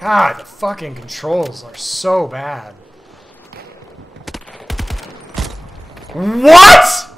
God, the fucking controls are so bad. What?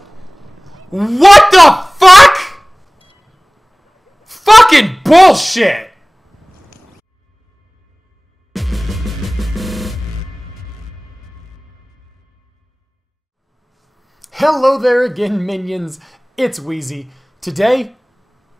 What the fuck? Fucking bullshit! Hello there again, minions. It's Wheezy. Today,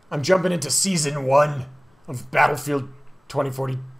I'm jumping into Season 1 of Battlefield 2042.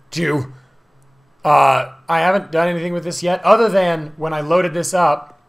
Uh, I haven't done anything with this yet, other than when I loaded this up,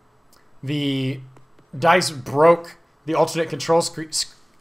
the Dice broke the alternate control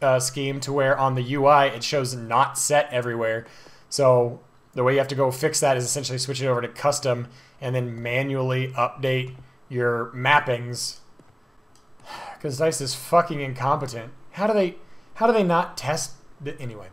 uh, scheme to where on the UI it shows not set everywhere. So the way you have to go fix that is essentially switch it over to custom and then manually update your mappings because Dice is fucking incompetent. How do they how do they not test the, anyway?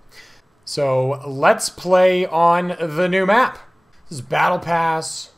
So let's play on the new map. This is Battle Pass.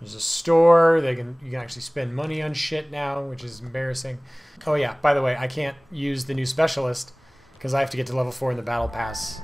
There's a store. They can you can actually spend money on shit now, which is embarrassing. Oh yeah, by the way, I can't use the new specialist because I have to get to level four in the Battle Pass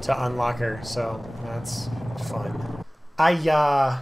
to unlock her. So that's fun. I uh,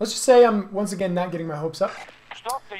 let's just say I'm once again not getting my hopes up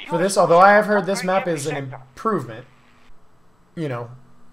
for this, although I have heard this map is an improvement. You know,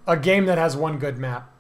a game that has one good map.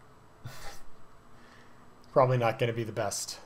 Probably not going to be the best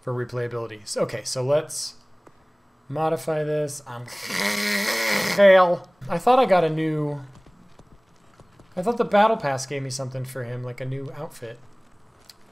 for replayability. So, okay, so let's modify this. I'm Hale. I thought I got a new... I thought the Battle Pass gave me something for him, like a new outfit.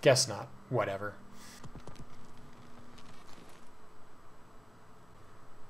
Guess not. Whatever.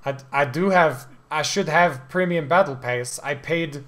I, I do have I should have premium battle pass. I paid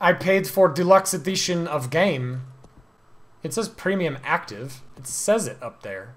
I paid for deluxe edition of game. It says premium active. It says it up there.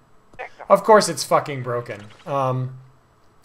Of course it's fucking broken. Um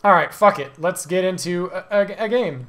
Alright, fuck it. Let's get into a, a, a game.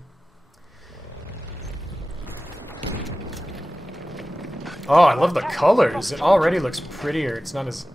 Oh, I love the colors. It already looks prettier. It's not as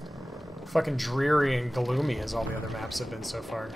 fucking dreary and gloomy as all the other maps have been so far.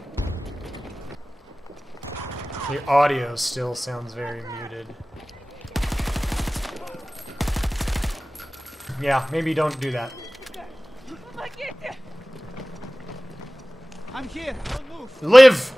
The audio still sounds very muted. Yeah, maybe don't do that. I'm here. Don't move. Live!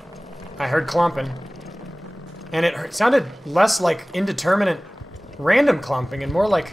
I heard clomping. And it sounded less like indeterminate random clomping and more like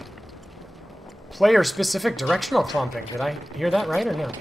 player-specific directional clomping. Did I hear that right or no?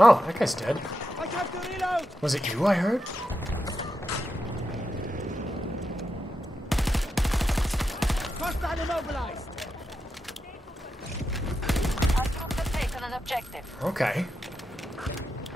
Oh, that guy's dead. I have to reload. Was it you I heard? Hostile immobilized. Our troops have taken an objective. Okay.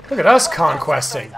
Look at us conquesting.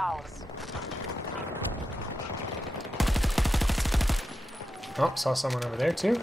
Oh, saw someone over there too.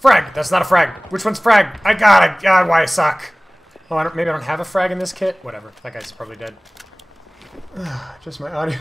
Frag! That's not a frag. Which one's frag? I got it. God, why I suck. Oh, I don't, maybe I don't have a frag in this kit. Whatever. That guy's probably dead. Just my audio.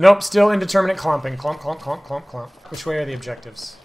Nope, still indeterminate clomping. Clomp, clomp, clomp, clomp, clomp. Which way are the objectives?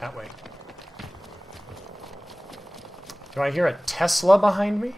That way. Do I hear a Tesla behind me?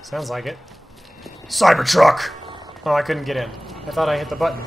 Sounds like it. Cybertruck! Oh, I couldn't get in. I thought I hit the button.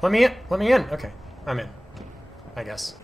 Let me in. Let me in. Okay, I'm in. I guess.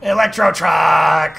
Electro truck!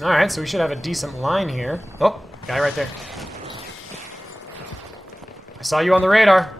Alright, so we should have a decent line here. Oh, guy right there. I saw you on the radar.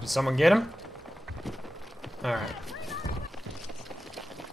Did someone get him? Alright.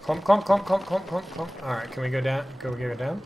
Clump, clump, clump, clump, clump, clump, clump. Alright, can we go down? Go, go down?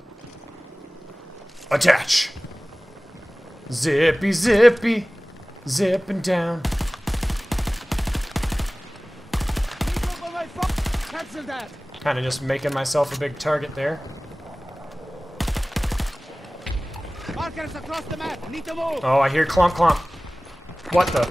Attach! Zippy, zippy, zipping down. Regroup on my phone. Cancel that. Kind of just making myself a big target there. Across the map. Need to move. Oh, I hear clomp, clomp. What the?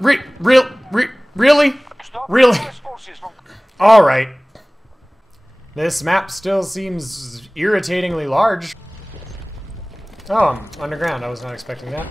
Re real, re really? Really? All right. This map still seems irritatingly large. Oh, I'm underground. I was not expecting that.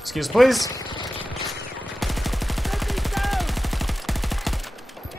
Excuse, please.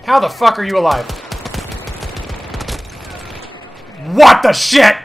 How the fuck are you alive? What the shit?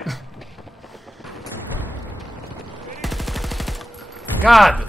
God,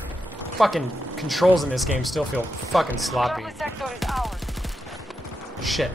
fucking controls in this game still feel fucking sloppy. Shit.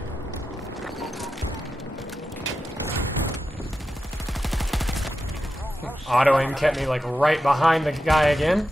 Auto aim kept me like right behind the guy again.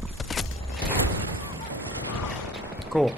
Cool.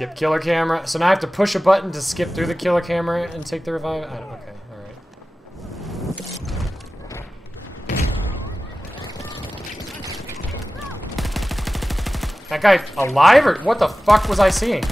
Skip killer camera. So now I have to push a button to skip through the killer camera and take the revive? I don't, okay, alright. That guy alive or what the fuck was I seeing?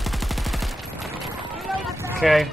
Okay.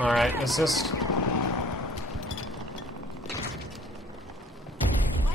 Alright, assist.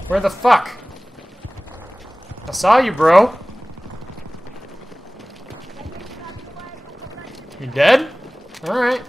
Where the fuck? I saw you, bro. You dead? Alright.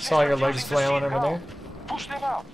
Saw your legs flailing over there. Push them out.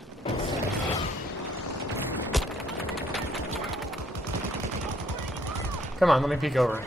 Come on, let me peek over.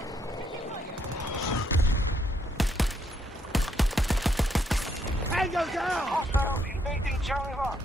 Tango down! Hostiles invading Charlie Rock.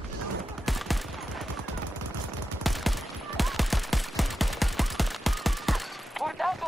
We're down to our last three.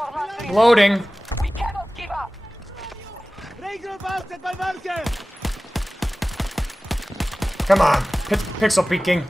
Loading. We cannot give up. Regroup outside my marker! Come on. Pi pixel peeking.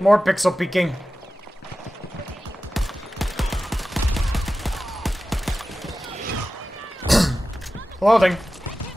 More pixel peeking. Loading.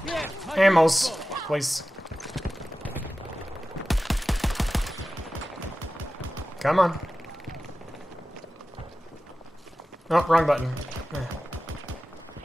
Here, Ammos, please. Come on. Oh, wrong button.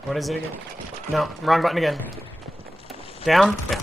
What is it again? No, wrong button again. Down? Down.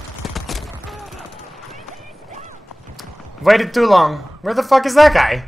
Waited too long. Where the fuck is that guy?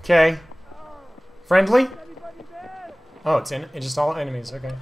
Okay. Friendly? Oh, it's in. It's just all enemies. Okay.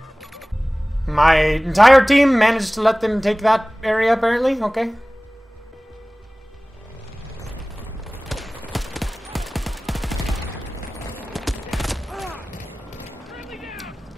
My entire team managed to let them take that area, apparently. Okay.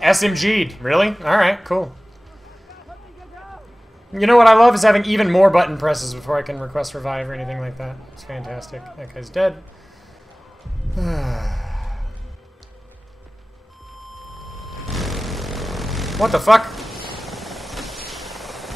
SMG'd. Really? Alright, cool. You know what I love is having even more button presses before I can request revive or anything like that. It's fantastic. That guy's dead. what the fuck?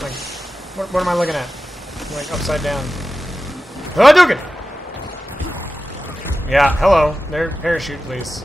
Like, what, what am I looking at? Like, upside down. Hadouken! Yeah, hello. There, parachute, please.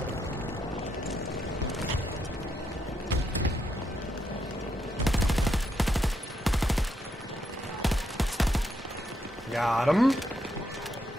Got him.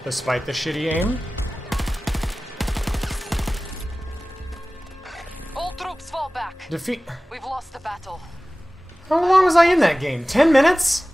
Despite the shitty aim. All troops fall back. Defeat. We've lost the battle. How long was I in that game? Ten minutes?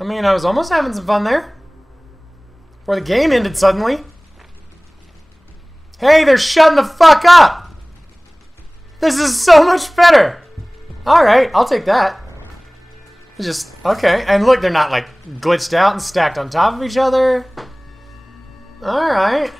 I mean, I was almost having some fun there. Before the game ended suddenly. Hey, they're shutting the fuck up! This is so much better! Alright, I'll take that. Just, okay. And look, they're not, like, glitched out and stacked on top of each other. Alright.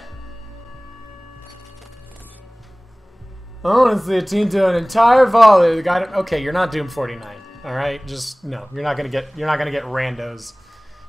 Honestly, a team to an entire volley. The guy. Okay, you're not Doom 49. All right, just no. You're not gonna get. You're not gonna get randos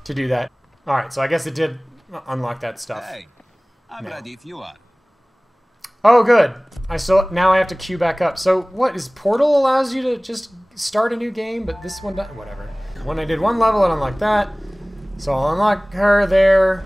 to do that. All right, so I guess it did unlock that stuff. Hey, I'm No. ready if you are. Oh, good. I still now I have to queue back up. So what is Portal allows you to just start a new game, but this one doesn't. Whatever. When I did one level, it unlocked that. So I'll unlock her there.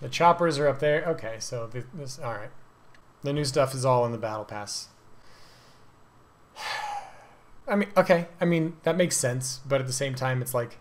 The choppers are up there. Okay, so th- this. All right. The new stuff is all in the battle pass. I mean, okay. I mean that makes sense, but at the same time, it's like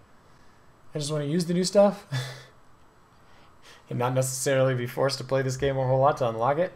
I just want to use the new stuff. and not necessarily be forced to play this game a whole lot to unlock it.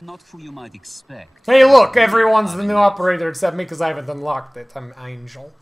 Not who you might expect. Hey, look, everyone's the new operator except me because I haven't unlocked it. I'm Angel.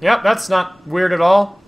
Yep, that's not weird at all.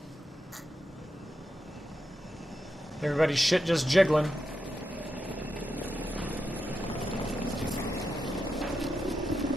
Everybody's shit just jiggling.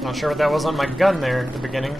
Not sure what that was on my gun there at the beginning.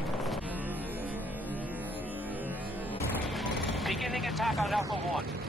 Beginning attack on Alpha 1.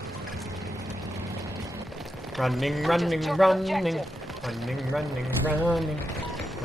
Running, running, running. Running, running, running.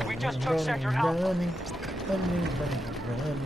We just took sector running, running, running, running, running.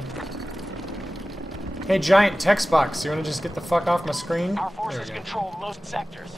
Hey, giant text box. You want to just get the fuck off my screen? Our forces control most sectors.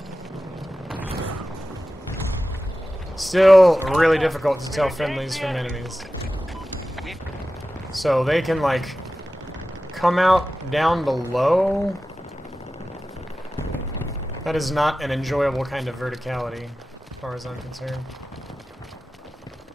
Still really difficult to tell friendlies from enemies. So they can, like, come out down below. That is not an enjoyable kind of verticality, as far as I'm concerned.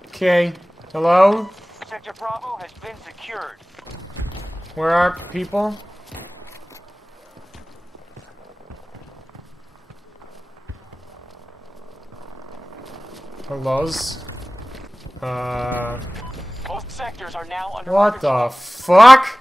Okay. Hello? sector Bravo has been secured. Where are people? Hellos? Uh... Most sectors are now under What the fuck?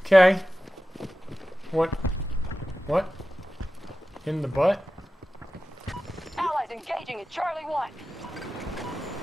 Okay. What? What? In the butt? Allies engaging at Charlie 1.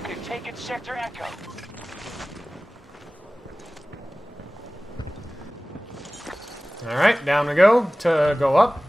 We've taken sector Echo. Alright, down we go to go up.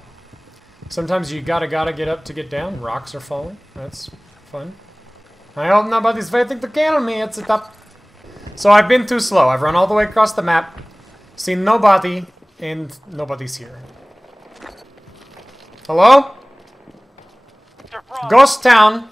Sometimes you gotta gotta get up to get down. Rocks are falling. That's fun. I hope nobody's waiting to kill me. It's a top. So I've been too slow. I've run all the way across the map, seen nobody, and nobody's here. Hello? Ghost Town.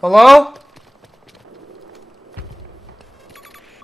Hello?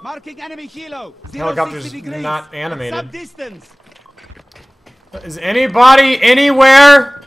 Marking enemy helo. Helicopter's 060 degrees. not animated. Distance. Is anybody anywhere?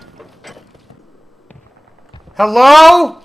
Hello?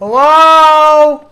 Hello?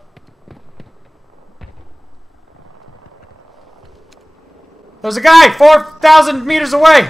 There's a guy 4,000 meters away.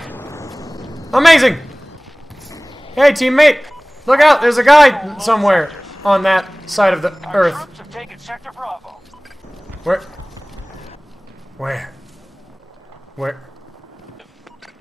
Amazing. Hey, teammate. Look out. There's a guy somewhere on that side of the earth. Where? Where? Where?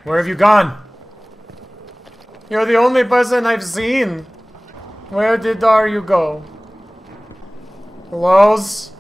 Where have you gone? You're the only person I've seen. Where did are you go? Hellos?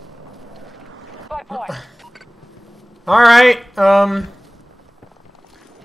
Alright, um...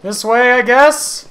This way, I guess?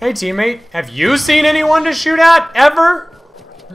Hey, teammate. Have you seen anyone to shoot at, ever?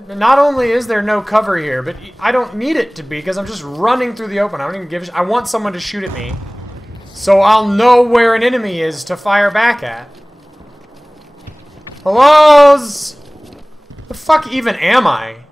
Not only is there no cover here, but I don't need it to be, because I'm just running through the open. I don't even give I want someone to shoot at me. So I'll know where an enemy is to fire back at. Hellos? The fuck even am I?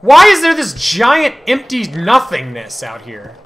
Why is there this giant empty nothingness out here?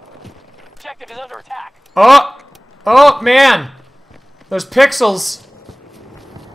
Objective is under attack. Oh! Oh, man! There's pixels.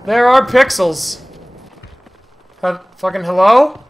There are pixels. Uh, fucking hello?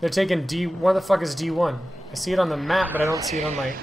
They're taking D... Where the fuck is D1? I see it on the map, but I don't see it on my...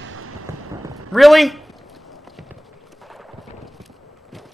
Really?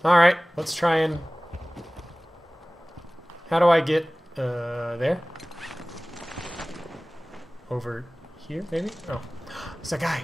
Alright, let's try and... How do I get, uh, there? Over here, maybe? Oh. It's a guy.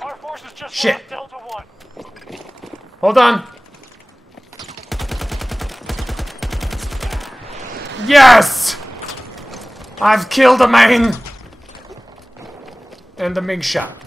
Our forces just Shit. Delta 1. Hold on. Yes! I've killed a main! And the big shot.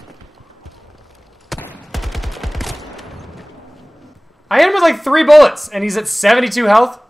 I hit him with like three bullets, and he's at 72 health.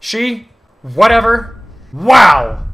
She, whatever. Wow!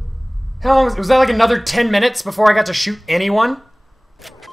How long was, was that like another 10 minutes before I got to shoot anyone?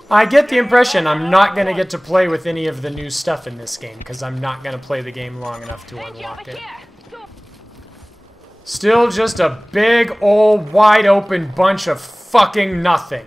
I get the impression I'm not going to get to play with any of the new stuff in this game, because I'm not going to play the game long enough to unlock it. Still just a big, old, wide open bunch of fucking nothing.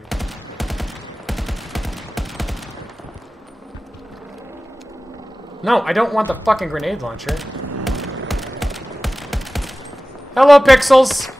No, I don't want the fucking grenade launcher. Hello, Pixels!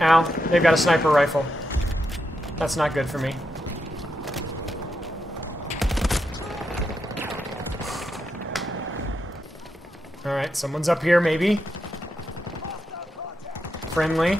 Ow, they've got a sniper rifle. That's not good for me. Alright, someone's up here, maybe. Friendly.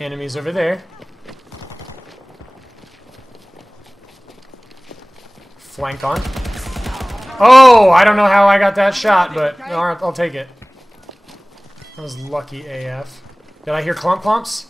Enemies over there. Flank on. Oh, I don't know how I got that shot, but I'll take it. That was lucky AF. Did I hear clomp clomps?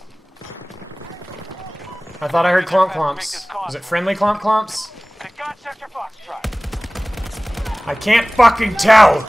I thought I heard clomp clomps. Was it friendly clomp clomps? They got Sector Foxtrot. I can't fucking tell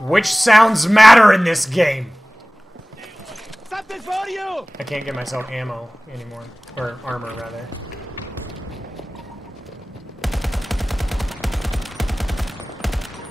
which sounds matter in this game. Something for you! I can't get myself ammo anymore. Or armor, rather.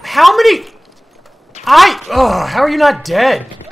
How many... I... Ugh, how are you not dead?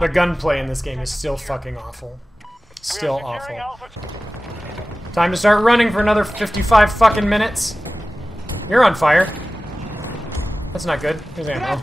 The gunplay in this game is still fucking awful. Still awful. Time to start running for another 55 fucking minutes. You're on fire. That's not good. Here's ammo.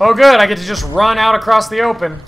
Oh good, I get to just run out across the open.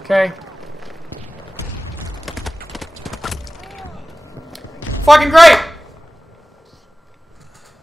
Okay. Fucking great!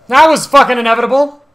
That was fucking inevitable.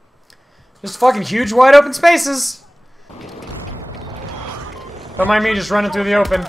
Just fucking huge wide open spaces. Don't mind me just running through the open.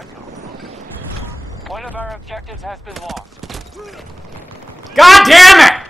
One of our objectives has been lost. God damn it!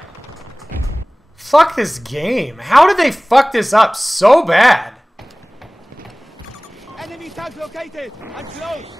Fuck this game. How did they fuck this up so bad? Enemy tank located! I'm close!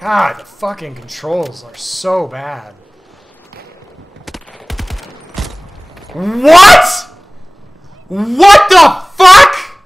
God, the fucking controls are so bad. What? What the fuck?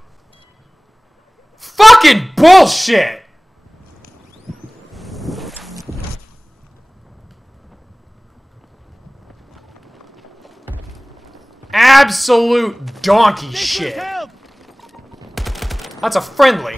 Fucking bullshit! Absolute donkey This shit. That's a friendly.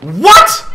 What?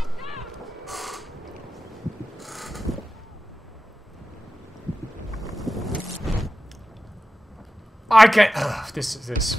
I can't. Ugh, this is this.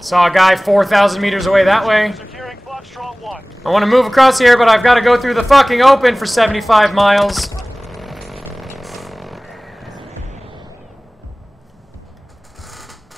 Saw a guy 4,000 meters away that way. Securing Foxtrot 1. I want to move across here, but I've got to go through the fucking open for 75 miles.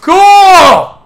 Cool!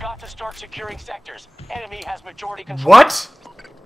Got to start securing sectors. Enemy has majority control. What?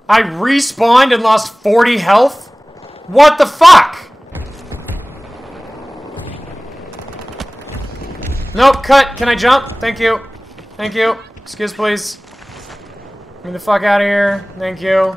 I respawned and lost 40 health? What the fuck? Nope, cut. Can I jump? Thank you. Thank you. Excuse, please. Get me the fuck out of here. Thank you.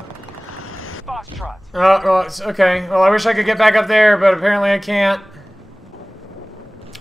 Oh, well, it's okay. Well, I wish I could get back up there, but apparently I can't.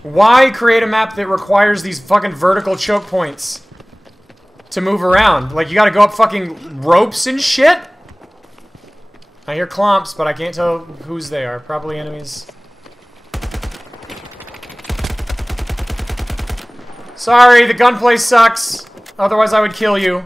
Why create a map that requires these fucking vertical choke points to move around? Like, you gotta go up fucking ropes and shit? I hear clomps, but I can't tell whose they are. Probably enemies. Sorry, the gunplay sucks. Otherwise, I would kill you.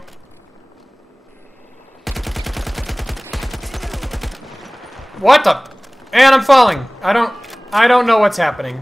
What the? And I'm falling. I don't. I don't know what's happening.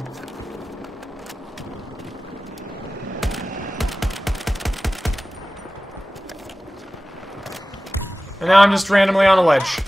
And now I'm just randomly on a ledge.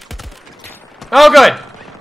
Oh, good.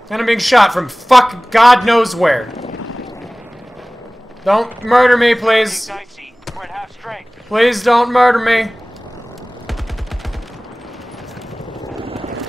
And I'm being shot from fuck God knows where. Don't murder me, please. Please don't murder me.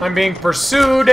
I'm being pursued.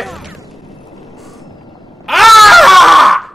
Ah!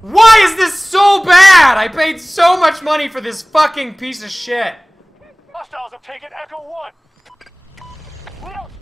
Why is this so bad? I paid so much money for this fucking piece of shit. Hostiles have taken Echo 1. We don't stop them, they'll take every second.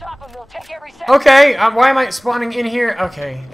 Okay, uh, why am I spawning in here? Okay.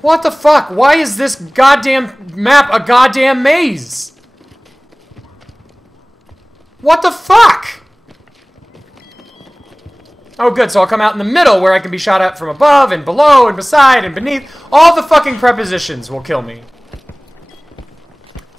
What the fuck? Why is this goddamn map a goddamn maze? What the fuck? Oh, good, so I'll come out in the middle where I can be shot at from above and below and beside and beneath. All the fucking prepositions will kill me.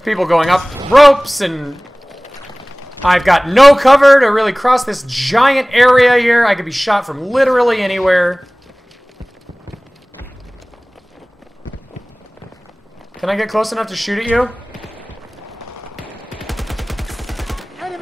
People going up ropes and I've got no cover to really cross this giant area here. I could be shot from literally anywhere. Can I get close enough to shoot at you?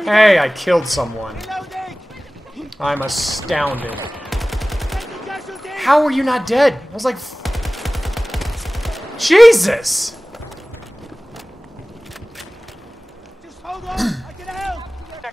Hey, I killed someone. I'm astounded. How are you not dead? I was like, Jesus! Just hold on! I can help! Sector Echo.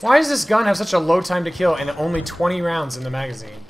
Why does this gun have such a low time to kill and only 20 rounds in the magazine?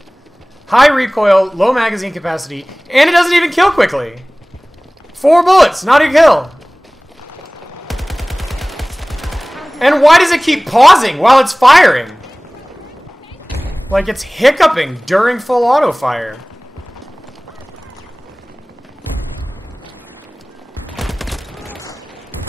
High recoil, low magazine capacity, and it doesn't even kill quickly. Four bullets, not a kill. And why does it keep pausing while it's firing? Like it's hiccuping during full auto fire.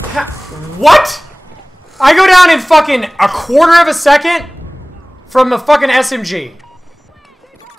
Ha- What? I go down in fucking a quarter of a second from the fucking SMG.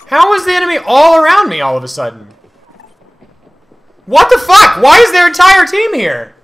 How is the enemy all around me all of a sudden? What the fuck? Why is their entire team here?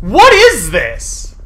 What is this?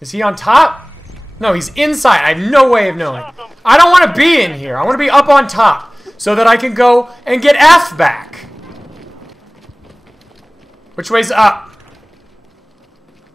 Is he on top? No, he's inside. I have no way of knowing. I don't want to be in here. I want to be up on top so that I can go and get F back. Which way's up?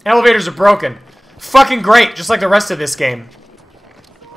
Elevators are broken. Fucking great, just like the rest of this game.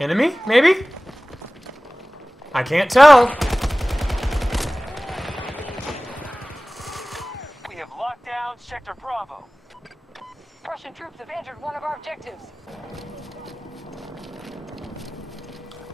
Enemy, maybe? I can't tell. We have locked down Sector Bravo. Russian troops have entered one of our objectives.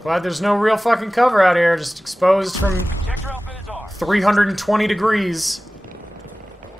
Glad there's no real fucking cover out here, just exposed from Sector Alpha is ours. 320 degrees.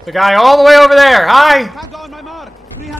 The guy all the way over there. Hi.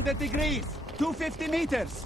Hang on my mark! 300 degrees! 250 meters!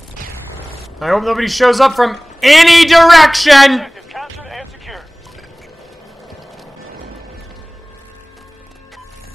I hope nobody shows up from any direction. Objective captured and secured.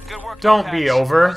Good work. Don't be Patch. over.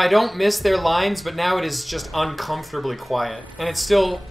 I don't miss their lines, but now it is just uncomfortably quiet. And it's still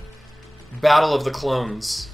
Battle of the Clones.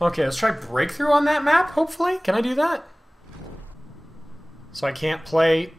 Okay, let's try Breakthrough on that map, hopefully. Can I do that? So I can't play...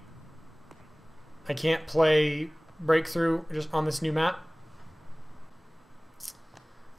I can't play Breakthrough just on this new map?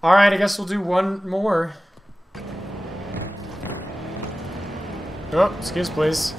Alright, I guess we'll do one more. Oh, excuse please.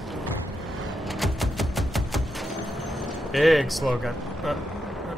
Big slogan. Uh,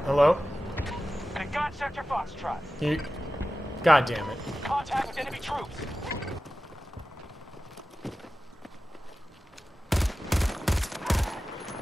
hello? And got Sector Foxtrot. You. God damn it. Contact with enemy troops.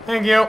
Thank you.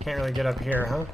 Can't really get up here, huh?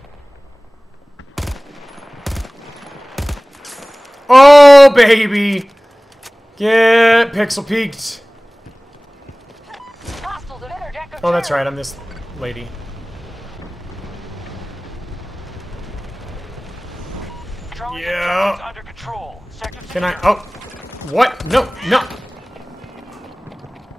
Oh, baby! Get pixel peeked. Oh, that's right. I'm this lady. Yeah. Can I? Oh, what? No, no.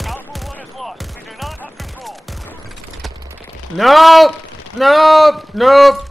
Alpha 1 is lost. We do not have control. No, no, no.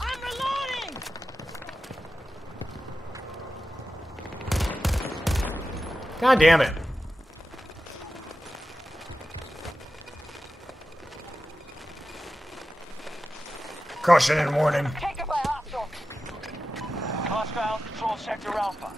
I'm reloading! God damn it. Caution and warning. Taken by hostile. Hostiles control Sector Alpha.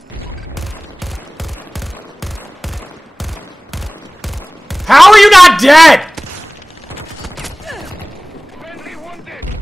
How are you not dead? Friendly wounded.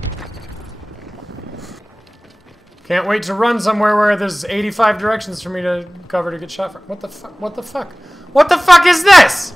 Can't wait to run somewhere where there's 85 directions for me to cover to get shot from. What the fuck? What the fuck? What the fuck is this?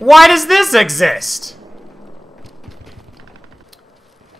Why does this exist?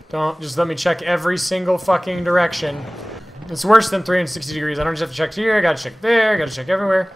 Don't just let me check every single fucking direction. It's worse than 360 degrees. I don't just have to check here. I gotta check there. I gotta check everywhere.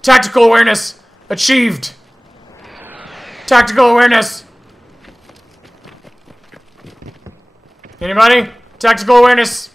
Tactical awareness achieved. Tactical awareness. Anybody? Tactical awareness.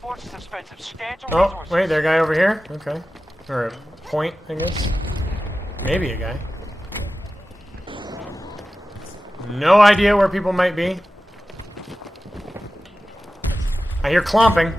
Force is expensive. Scan to Oh, wait, there a guy over here? Okay. Or a point, I guess. Maybe a guy. No idea where people might be. I hear clomping.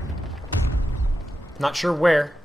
Not sure where.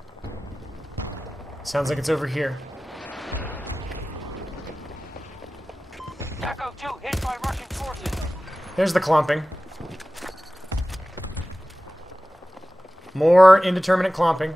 Sounds like it's over here. Echo 2 hit by Russian forces. There's the clumping. More indeterminate clumping.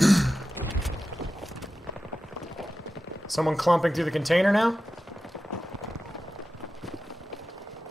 Someone clumping through the container now?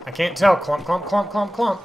I can't tell. Clump, clump, clump, clump, clump.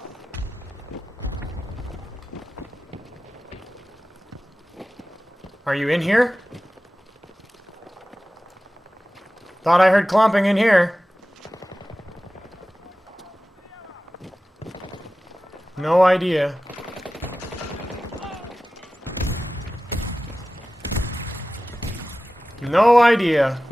Are you in here? Thought I heard clumping in here. No idea. No idea.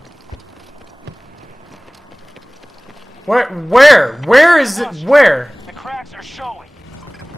Where? Where? Where is it? Where? The cracks are showing.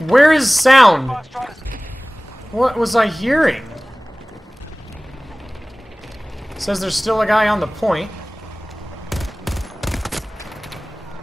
Where is sound? What was I hearing? Says there's still a guy on the point.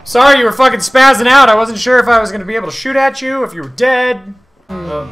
Sorry, you were fucking spazzing out. I wasn't sure if I was gonna be able to shoot at you, if you were dead. The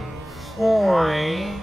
point.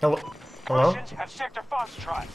Hello? Hello? Sector Foxtrot.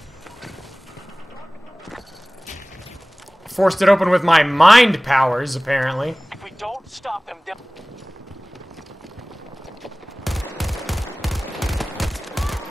Forced it open with my mind powers, apparently. If we don't stop them, they'll...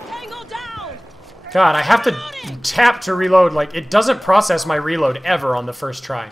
Tango down! God, I have to tap to reload. Like, it doesn't process my reload ever on the first try.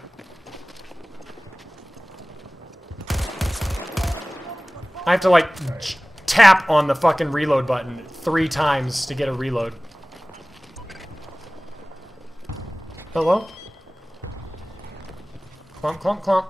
I have to, like, j- tap on the fucking reload button three times to get a reload. Hello? Clump, clump, clump.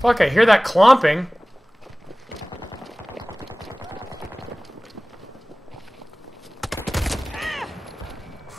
Fuck, I hear that clomping.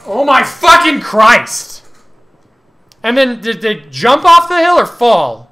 Oh my fucking Christ! And then did they jump off the hill or fall?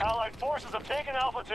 Allied forces have taken Alpha 2.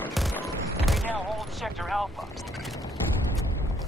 We now hold Sector Alpha.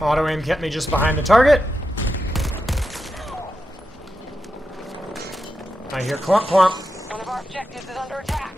Auto aim kept me just behind the target. I hear clump clump. One of our objectives is under attack.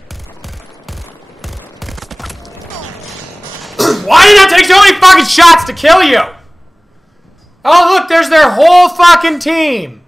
Why did that take so many fucking shots to kill you? Oh look, there's their whole fucking team.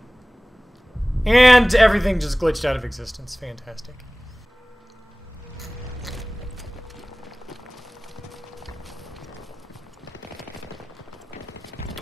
And everything just glitched out of existence. Fantastic.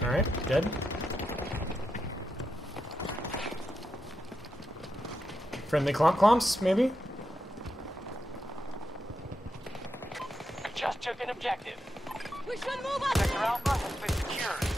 Alright, dead. Friendly clomp clomps, maybe? We just took an objective. We should move up! Sector Alpha has been secured.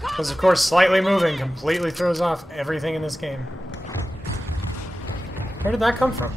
Because, of course, slightly moving completely throws off everything in this game. Where did that come from?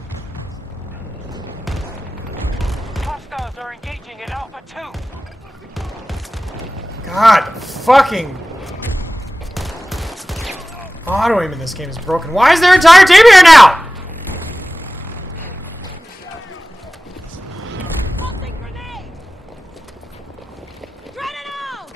Hostiles are engaging at Alpha 2. God, fucking auto aim in this game is broken. Why is their entire team here now? Tossing grenade! Grenade out!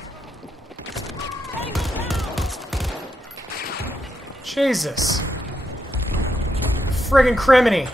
Tango down! Jesus. Friggin' criminy.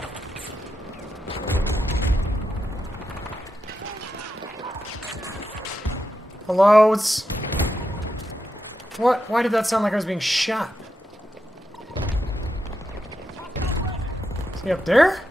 Hello? It's... What? Why did that sound like I was being shot? Is he up there?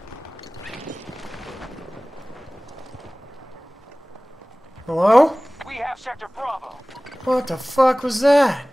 Hello? We have Sector Bravo. What the fuck was that?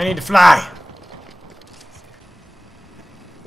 I need to fly.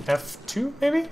F2, maybe?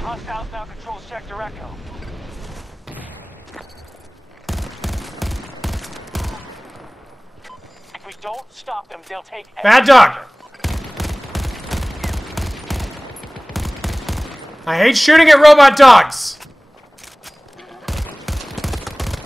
Hostiles now control Sector Echo. If we don't stop them, they'll take Bad dog! I hate shooting at robot dogs!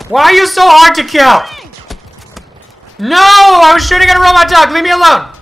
Why are you so hard to kill? No! I was shooting at a robot dog! Leave me alone!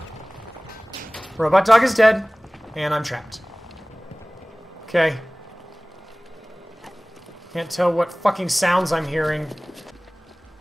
Robot dog is dead, and I'm trapped. Okay. Can't tell what fucking sounds I'm hearing.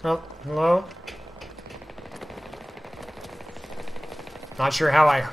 Oh, hello? Not sure how I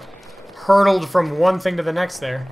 hurtled from one thing to the next there.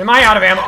Am I out of ammo?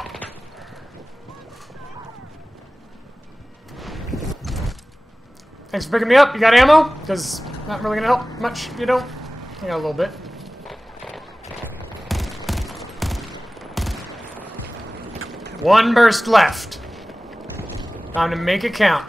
Thanks for picking me up. You got ammo? Because not really gonna help much you don't. I got a little bit. One burst left. Time to make it count.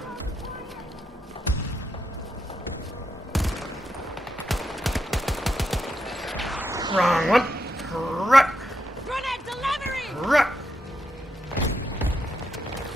Wrong one.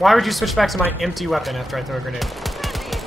Why would you switch back to my empty weapon after I throw a grenade? Friendly is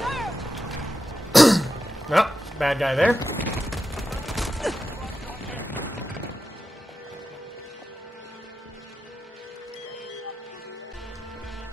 hurt! Nope, bad guy there.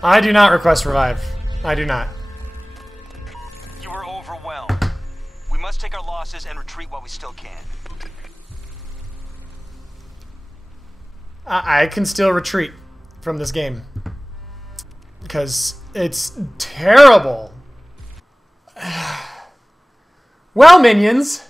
I do not request revive. I do not. You were overwhelmed. We must take our losses and retreat while we still can. I, I can still retreat from this game. Because it's terrible. well, minions.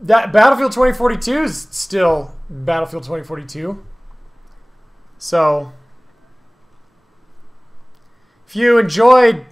That Battlefield 2042 is still Battlefield 2042. So, if you enjoyed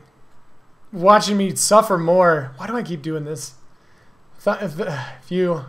watching me suffer more, why do I keep doing this? If, if, you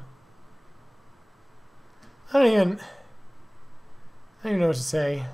I don't even. I don't even know what to say.